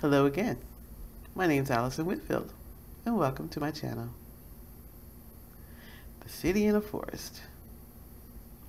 Hello again. My name is Allison Whitfield, and welcome to my channel. The City in a Forest.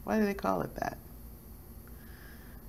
Why do they call it that?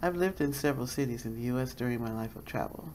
I've lived in several cities in the U.S. during my life of travel.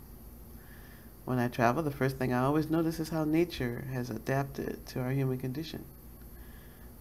When I travel, the first thing I always notice is how nature has adapted to our human condition.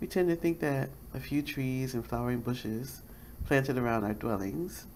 We tend to think that a few trees and flowering bushes planted around our dwellings,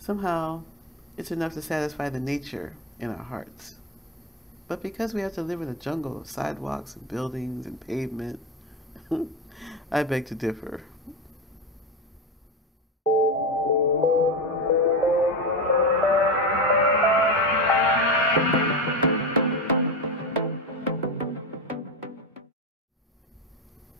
somehow it's enough to satisfy the nature in our hearts. But because we have to live in a jungle of sidewalks and buildings and pavement, I beg to differ.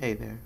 Hey there.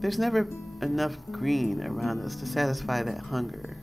There's never enough green around us to satisfy that hunger.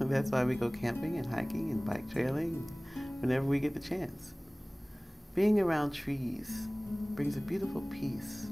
That's why we go camping and hiking and bike trailing whenever we get the chance. Being around trees brings a beautiful peace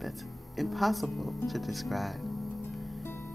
that's impossible to describe.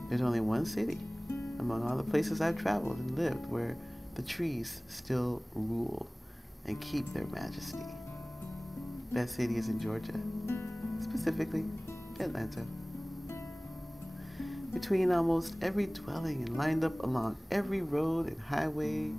There's only one city among all the places I've traveled and lived where the trees still rule and keep their majesty. That city is in Georgia, specifically Atlanta. Between almost every dwelling and lined up along every road and highway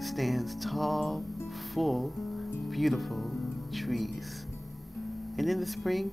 stands tall, full, beautiful trees. And in the spring,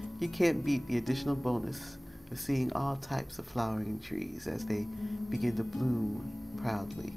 you can't beat the additional bonus of seeing all types of flowering trees as they begin to bloom proudly.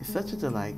It's such a delight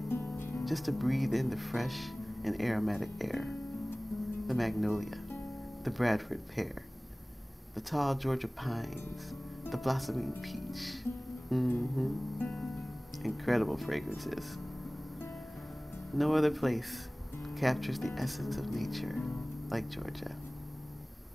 just to breathe in the fresh and aromatic air. The magnolia, the Bradford pear, the tall Georgia pines, the blossoming peach. Mm-hmm. Incredible fragrances. No other place captures the essence of nature like Georgia.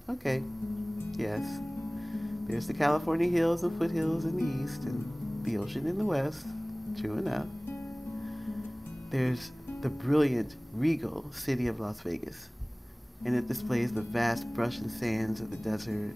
Okay, yes, there's the California hills and foothills in the east and the ocean in the west, true enough. There's the brilliant, regal city of Las Vegas, and it displays the vast brush and sands of the desert.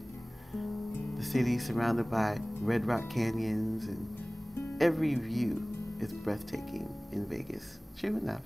The city surrounded by red rock canyons, and every view is breathtaking in Vegas. True enough.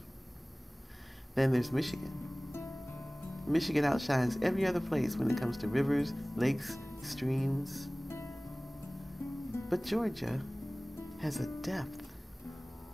Then there's Michigan. Michigan outshines every other place when it comes to rivers, lakes, streams. But Georgia has a depth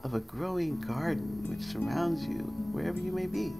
of a growing garden which surrounds you wherever you may be,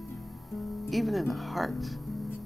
even in the heart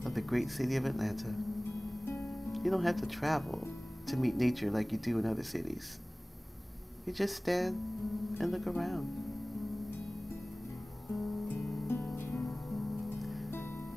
of the great city of Atlanta. You don't have to travel to meet nature like you do in other cities. You just stand and look around.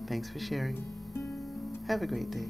Thanks for sharing. Have a great day.